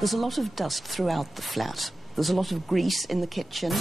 There's a lot of dust throughout the flat. There's a lot of grease in the kitchen. It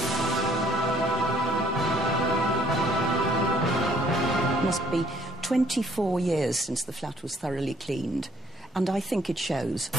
must be 24 years since the flat was thoroughly cleaned, and I think it shows.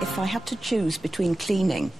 If I had to choose between cleaning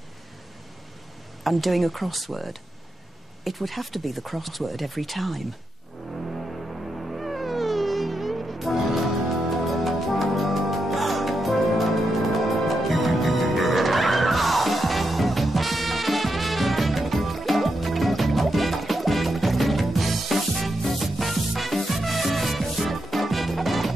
and doing a crossword, it would have to be the crossword every time.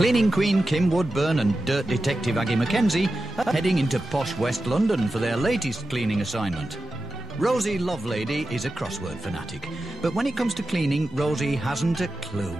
Cleaning Queen Kim Woodburn and Dirt Detective Aggie Mackenzie are heading into posh West London for their latest cleaning assignment. Rosie Lovelady is a crossword fanatic, but when it comes to cleaning, Rosie hasn't a clue.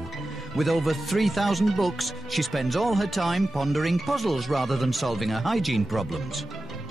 With over 3,000 books, she spends all her time pondering puzzles rather than solving her hygiene problems.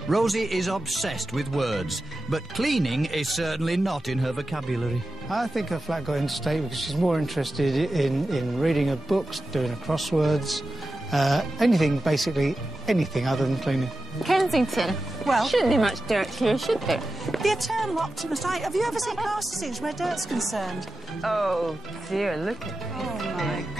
Rosie is obsessed with words, but cleaning is certainly not in her vocabulary. I think her flat got into state because she's more interested in, in reading her books, doing her crosswords, uh, anything, basically anything other than cleaning. Kensington. Well- shouldn't be much dirt here, should there? The eternal optimist. I, have you ever seen Plasticides where dirt's concerned? Oh dear, look at Oh, my God.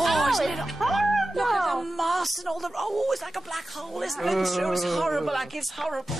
Oh, Oh, it's isn't it? horrible. Look at the moss and all the... Oh, it's like a black hole, isn't it? It's it's oh. horrible, like it's horrible.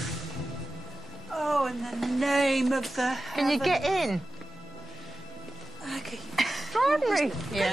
Oh, in the name of the Can you get in? Aggie. Extraordinary.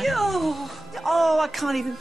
Oh, oh, I can't even...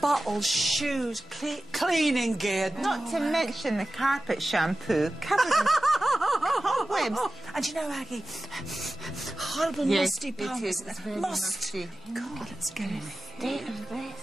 Bottles, shoes, cle- cleaning gear. Not to oh, mention the carpet shampoo covered in cobwebs. And you know, Aggie, horrible Yes, musty it palms. is. It's very Must. musty. God, it's getting me. State of this.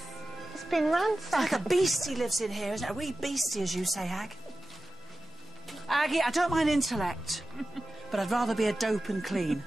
It's been ransacked. Like a beastie lives in here, isn't it? A wee beastie, as you say, Ag. Aggie, I don't mind intellect, but I'd rather be a dope and clean.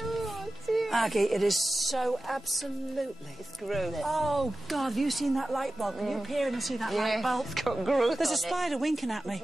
Oh, dear. Aggie, it is so absolutely. It's gross. Oh, God, have you seen that light bulb? Can you peer in and see that light bulb? it's got growth There's a on it. spider winking at me.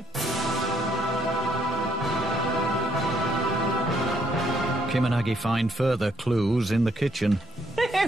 Kim and Aggie find further clues in the kitchen. oh my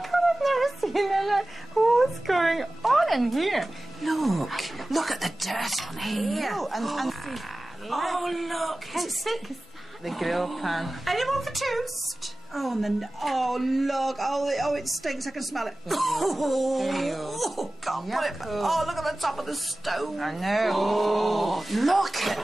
god, I've never seen that. What's going on in here? Look, look at the dirt on here. Oh, and, and Oh, look. how thick is that? The grill pan. Oh. Anyone for toast? Oh, and then, oh, look. Oh, it, oh, it stinks. I can smell it. Oh, oh God, put it. Oh, look at the top of the stove. I know. Oh, look at,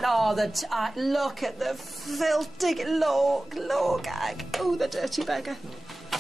oh, the, t- uh, look at the filth. Dig it. Look, look, Ag. Oh, the dirty beggar.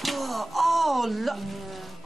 Oh, oh, look.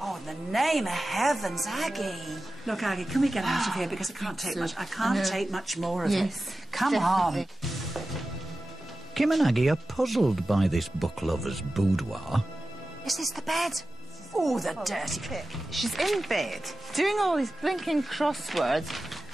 Oh, in the name of heavens, Aggie. Look, Aggie, can we get out of here? Because I can't take much. I can't take much more of Yes, it. Come definitely. on. Kim and Aggie are puzzled by this book lover's boudoir. Is this the bed? Oh, the dirty pit. She's in bed doing all these blinking crosswords.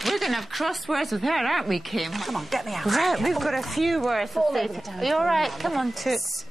We're going to have crosswords with her, aren't we, Kim? Come on, get me out. Right, we've got a few words to Fall say. to- down Are you all right? me. Come on, Toots.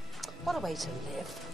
What a way to live.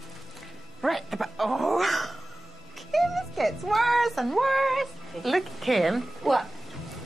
Right, about, oh. Kim, this gets worse and worse. Look, Kim. What?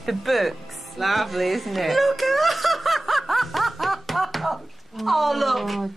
The books. Lovely, isn't it? Look at Oh, look. Oh,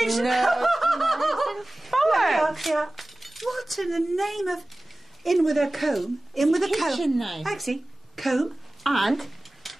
nice. No. Yeah. What in the name of... In with a comb. In with a comb. Kitchen knife. Actually, comb. And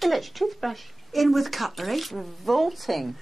electric toothbrush. In with cutlery. Revolting.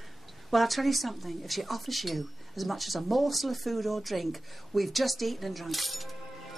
Well, I'll tell you something. If she offers you as much as a morsel of food or drink, we've just eaten and drunk.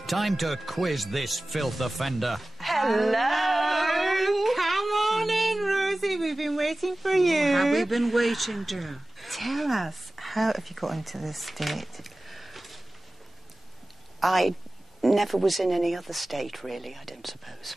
Time to quiz this filth offender. Hello. Come on in, Rosie. We've been waiting for you. Have we been waiting, dear? Tell us, how have you got into this state? I never was in any other state, really, I don't suppose.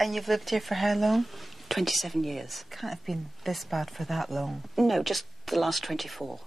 And you've lived here for how long? 27 years. Can't have been this bad for that long. No, just the last 24.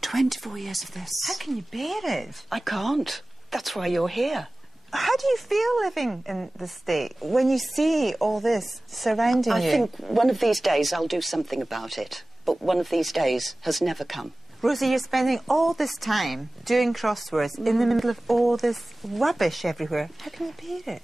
24 years of this. How can you bear it? I can't. That's why you're here. How do you feel living in the state when you see all this surrounding I you? I think one of these days I'll do something about it. But one of these days has never come. Rosie, you're spending all this time doing crosswords in the mm. middle of all this rubbish everywhere. How can you bear it?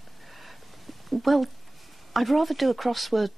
Well, I'd rather do a crossword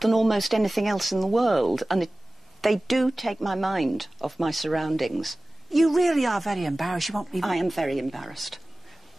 than almost anything else in the world, and it, they do take my mind off my surroundings. You really are very embarrassed. You won't be. I am very embarrassed.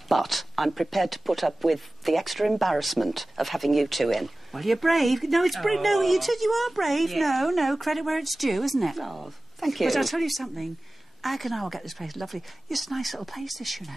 But I'm prepared to put up with the extra embarrassment of having you two in. Well, you're brave. No, it's brave. No, you oh. said you are brave. No, no, credit where it's due, isn't it? Oh, thank you. But I'll tell you something. Ag and I will get this place lovely. It's a nice little place, this, you know.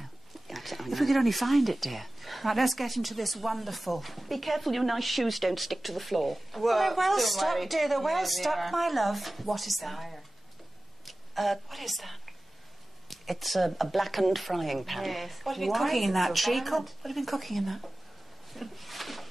Yeah, I If we could only find it, dear. Right, let's get into this wonderful. Be careful your nice shoes don't stick to the floor. Well, they're well don't stuck, worry. dear. They're well they stuck, are. my love. What is that? Uh, What is that? it's a, a blackened frying pan. Yes. What have you been Why cooking in that, so treacle? bad? What have you been cooking in that?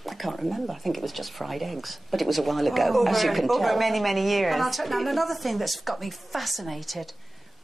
I can't remember. I think it was just fried eggs. But it was a while ago, Oh, as you Over, can over tell. many, many years. And I'll tell now another thing that's got me fascinated.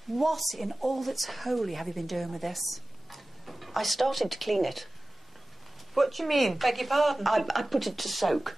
What in all that's holy have you been doing with this? I started to clean it. What do you mean? Beg your pardon. I, I put it to soak.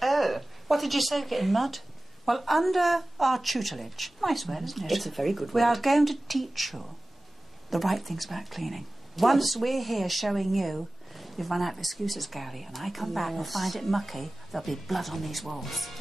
Oh. What did you soak it in mud? Well, under our tutelage, nice word, isn't it? It's a very good word. We are going to teach you the right things about cleaning. Once we're here showing you, you've run out of excuses, Gary, and I come back and find it mucky, there'll be blood on these walls.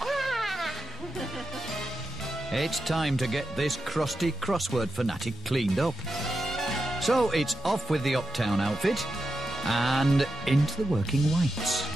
It's time to get this crusty crossword fanatic cleaned up. So it's off with the uptown outfit and into the working whites.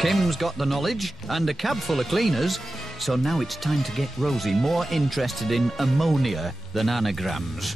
Kim's got the knowledge and a cab full of cleaners, so now it's time to get Rosie more interested in ammonia than anagrams.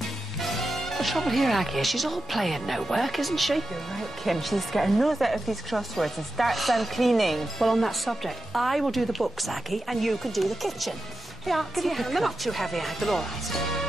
The trouble here, Aggie, she's all play and no work, isn't she? You're right, Kim. She needs to get her nose out of these crosswords and start some cleaning. Well, on that subject, I will do the books, Aggie, and you can do the kitchen. Yeah, I'll give you a hand. They're not too heavy, Aggie, they're all right.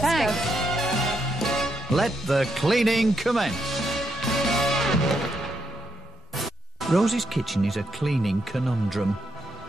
Thanks. Let the cleaning commence. Rosie's kitchen is a cleaning conundrum,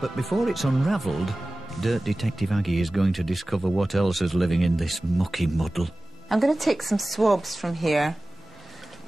but before it's unravelled, Dirt Detective Aggie is going to discover what else is living in this mucky muddle. I'm going to take some swabs from here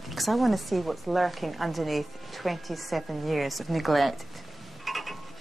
because I want to see what's lurking underneath 27 years of neglect.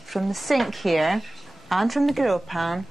From the sink here and from the grill pan,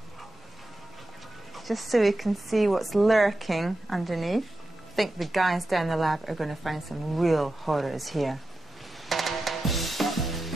just so we can see what's lurking underneath. I think the guys down the lab are going to find some real horrors here.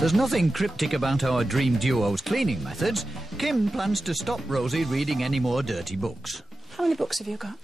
There's nothing cryptic about our dream duo's cleaning methods. Kim plans to stop Rosie reading any more dirty books. How many books have you got?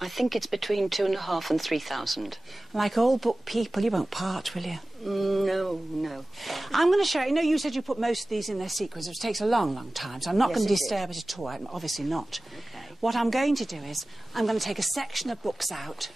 I think it's between two and a half and three thousand. Like all book people, you won't part, will you? No, no. I'm going to show you. know, you said you put most of these in their sequence, which takes a long, long time, so I'm not Yes, going to disturb it at all. I'm obviously not. Okay. What I'm going to do is, I'm going to take a section of books out.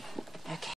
Okay.